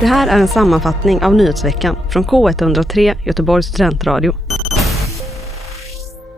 Det här är en sammanfattning av nyhetsveckan från K103 Göteborgs studentradio.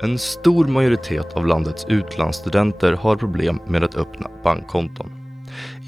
En stor majoritet av landets utlandsstudenter har problem med att öppna bankkonton.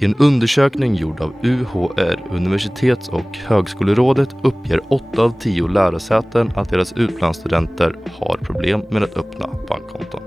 I en undersökning gjord av UHR, Universitets och högskolerådet, uppger 8 av 10 lärosäten att deras utlandsstudenter har problem med att öppna bankkonton.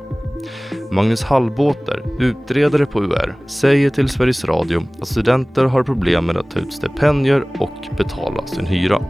Magnus Hallbåter, utredare på UR, säger till Sveriges Radio att studenter har problem med att ta ut stipendier och betala sin hyra.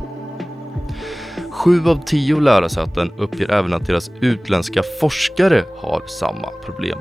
Sju av tio lärosäten uppger även att deras utländska forskare har samma problem.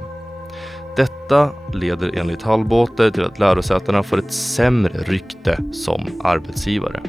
Detta leder enligt Hallbåter till att lärosätena får ett sämre rykte som arbetsgivare.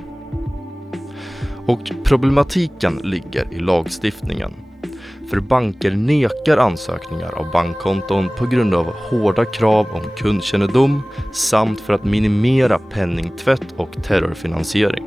Och problematiken ligger i lagstiftningen. För banker nekar ansökningar av bankkonton på grund av hårda krav om kundkännedom samt för att minimera penningtvätt och terrorfinansiering.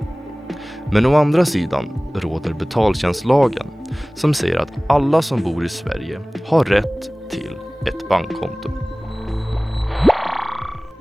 Men å andra sidan råder betaltjänstlagen som säger att alla som bor i Sverige har rätt till ett bankkonto.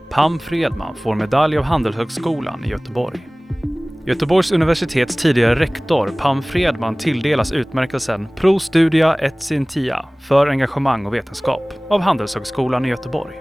Pam Fredman får medalj av Handelshögskolan i Göteborg. Göteborgs universitets tidigare rektor Pam Fredman tilldelas utmärkelsen Pro Studia et Scientia för engagemang och vetenskap av Handelshögskolan i Göteborg.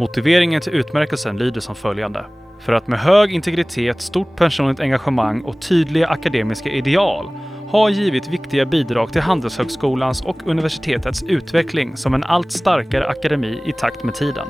Motiveringen till utmärkelsen lyder som följande. För att med hög integritet, stort personligt engagemang och tydliga akademiska ideal har givit viktiga bidrag till Handelshögskolans och universitetets utveckling som en allt starkare akademi i takt med tiden.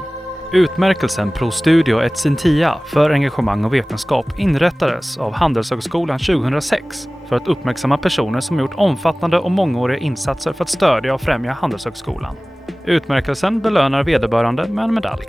Utmärkelsen Pro Studio et Cintia för engagemang och vetenskap inrättades av Handelshögskolan 2006 för att uppmärksamma personer som gjort omfattande och mångåriga insatser för att stödja och främja Handelshögskolan. Utmärkelsen belönar vederbörande med en medalj.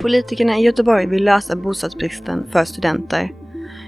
Politikerna i Göteborg vill lösa bostadsbristen för studenter.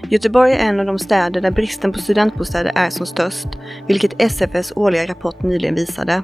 Göteborg är en av de städer där bristen på studentbostäder är som störst, vilket SFS årliga rapport nyligen visade.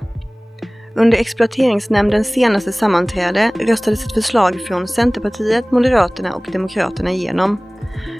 Under exploateringsnämndens senaste sammanträde röstades ett förslag från Centerpartiet, Moderaterna och Demokraterna igenom.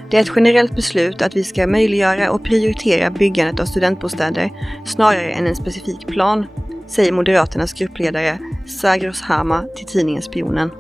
Det är ett generellt beslut att vi ska möjliggöra och prioritera byggandet av studentbostäder snarare än en specifik plan, säger Moderaternas gruppledare Sagros Hama till tidningen Spionen.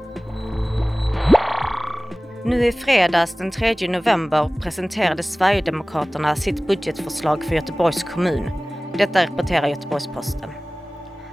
Nu i fredags den 3 november presenterade Sverigedemokraterna sitt budgetförslag för Göteborgs kommun. Detta rapporterar Göteborgs-Posten.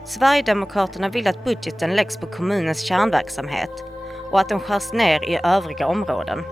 Sverigedemokraterna vill att budgeten läggs på kommunens kärnverksamhet och att den skärs ner i övriga områden.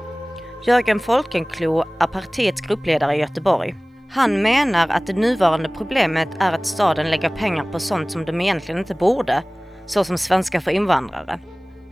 Jörgen Folkenklo är partiets gruppledare i Göteborg. Han menar att det nuvarande problemet är att staden lägger pengar på sånt som de egentligen inte borde, såsom svenska för invandrare.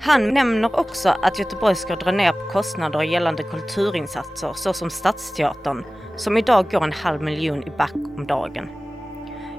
Han nämner också att Göteborg ska dra ner på kostnader gällande kulturinsatser såsom Stadsteatern, som idag går en halv miljon i back om dagen.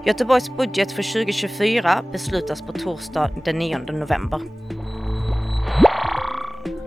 Göteborgs budget för 2024 beslutas på torsdag den 9 november.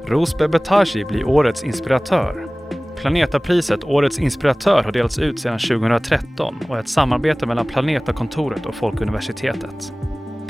Rosbe Betaji blir årets inspiratör. Planetapriset Årets inspiratör har delats ut sedan 2013 och är ett samarbete mellan Planetakontoret och Folkuniversitetet.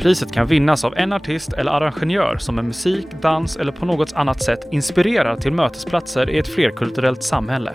Priset kan vinnas av en artist eller arrangör som med musik, dans eller på något annat sätt inspirerar till mötesplatser i ett flerkulturellt samhälle.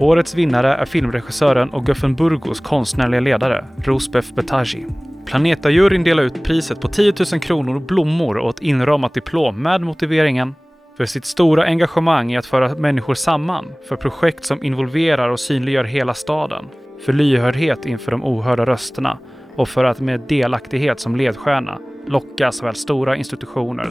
Årets vinnare är filmregissören och Göffenburgos konstnärliga ledare, Rosbef Betaji. Planeta-juryn delar ut priset på 10 000 kronor, och blommor och ett inramat diplom med motiveringen för sitt stora engagemang i att föra människor samman, för projekt som involverar och synliggör hela staden, för lyhördhet inför de ohörda rösterna och för att med delaktighet som ledstjärna locka såväl stora institutioner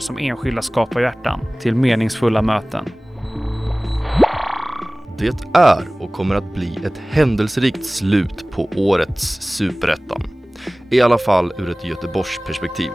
som enskilda skaparhjärtan till meningsfulla möten. Det är och kommer att bli ett händelserikt slut på årets Superettan. I alla fall ur ett Göteborgsperspektiv.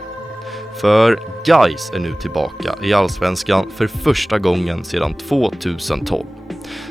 För Gais är nu tillbaka i Allsvenskan för första gången sedan 2012.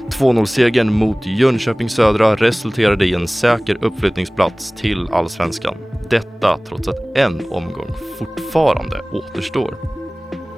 2-0-segern mot Jönköping Södra resulterade i en säker uppflyttningsplats till Allsvenskan. Detta trots att en omgång fortfarande återstår.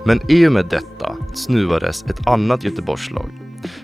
Men i och med detta snuvades ett annat Göteborgslag.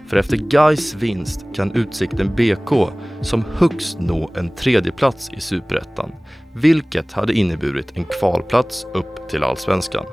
För efter Gais vinst kan Utsikten BK som högst nå en tredjeplats i Superettan, vilket hade inneburit en kvalplats upp till Allsvenskan.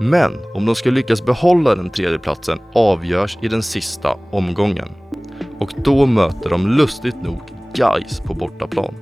Men om de ska lyckas behålla den tredje platsen avgörs i den sista omgången. Och då möter de lustigt nog Gais på bortaplan.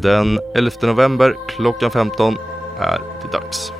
Den 11 november klockan 15 är det dags.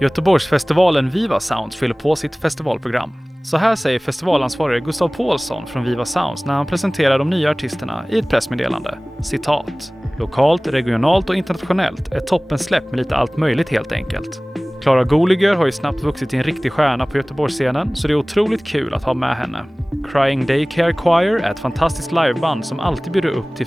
Göteborgsfestivalen Viva Sounds fyller på sitt festivalprogram. Så här säger festivalansvarige Gustav Paulsson från Viva Sounds när han presenterar de nya artisterna i ett pressmeddelande. Citat. Lokalt, regionalt och internationellt. Ett toppensläpp med lite allt möjligt helt enkelt. Klara Goliger har ju snabbt vuxit till en riktig stjärna på Göteborgsscenen, så det är otroligt kul att ha med henne. Crying Daycare Choir är ett fantastiskt liveband som alltid bjuder upp till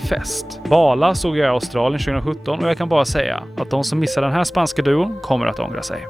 fest. Bala såg jag i Australien 2017 och jag kan bara säga att de som missar den här spanska duon kommer att ångra sig.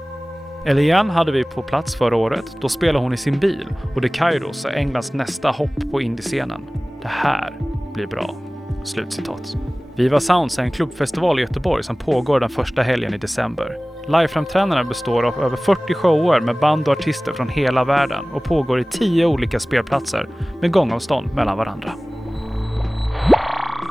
Eliane hade vi på plats förra året. Då spelade hon i sin bil och The Kairos är Englands nästa hopp på indiescenen. Det här blir bra. Slutcitat. Viva Sounds är en klubbfestival i Göteborg som pågår den första helgen i december. Liveframträdandena består av över 40 shower med band och artister från hela världen och pågår i 10 olika spelplatser med gångavstånd mellan varandra.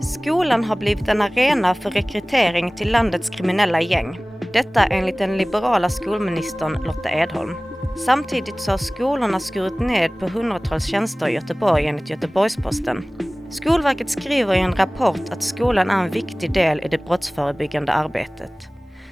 Skolan har blivit en arena för rekrytering till landets kriminella gäng. Detta enligt den liberala skolministern Lotta Edholm. Samtidigt så har skolorna skurit ned på hundratals tjänster i Göteborg enligt Göteborgs-Posten. Skolverket skriver i en rapport att skolan är en viktig del i det brottsförebyggande arbetet.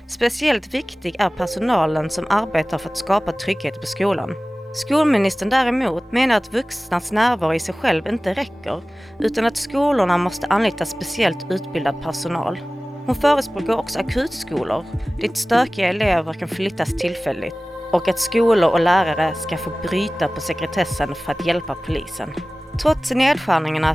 Speciellt viktig är personalen som arbetar för att skapa trygghet på skolan. Skolministern däremot menar att vuxnas närvaro i sig själv inte räcker, utan att skolorna måste anlita speciellt utbildad personal. Hon förespråkar också akutskolor, dit stökiga elever kan flyttas tillfälligt och att skolor och lärare ska få bryta på sekretessen för att hjälpa polisen. Trots nedskärningarna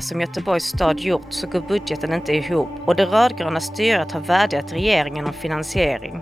som Göteborgs stad gjort så går budgeten inte ihop och det rödgröna styret har vädjat till regeringen om finansiering.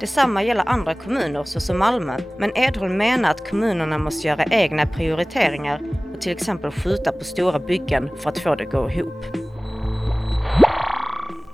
Detsamma gäller andra kommuner såsom Malmö, men Edholm menar att kommunerna måste göra egna prioriteringar och till exempel skjuta på stora byggen för att få det att gå ihop.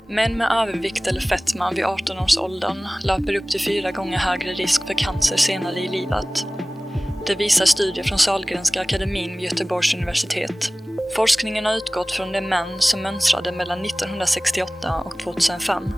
Män med övervikt eller fetma vid 18-årsåldern löper upp till fyra gånger högre risk för cancer senare i livet. Det visar studier från Sahlgrenska akademin vid Göteborgs universitet. Forskningen har utgått från de män som mönstrade mellan 1968 och 2005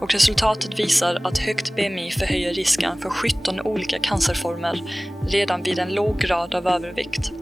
och resultatet visar att högt BMI förhöjer risken för 17 olika cancerformer redan vid en låg grad av övervikt.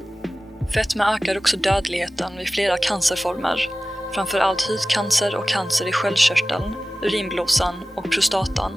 Fetma ökar också dödligheten vid flera cancerformer, framför allt hudcancer och cancer i sköldkörteln, urinblåsan och prostatan.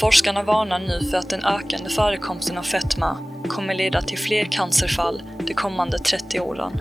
Forskarna varnar nu för att den ökande förekomsten av fetma kommer leda till fler cancerfall de kommande 30 åren.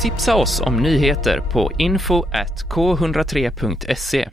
Tipsa oss om nyheter på info k103.se.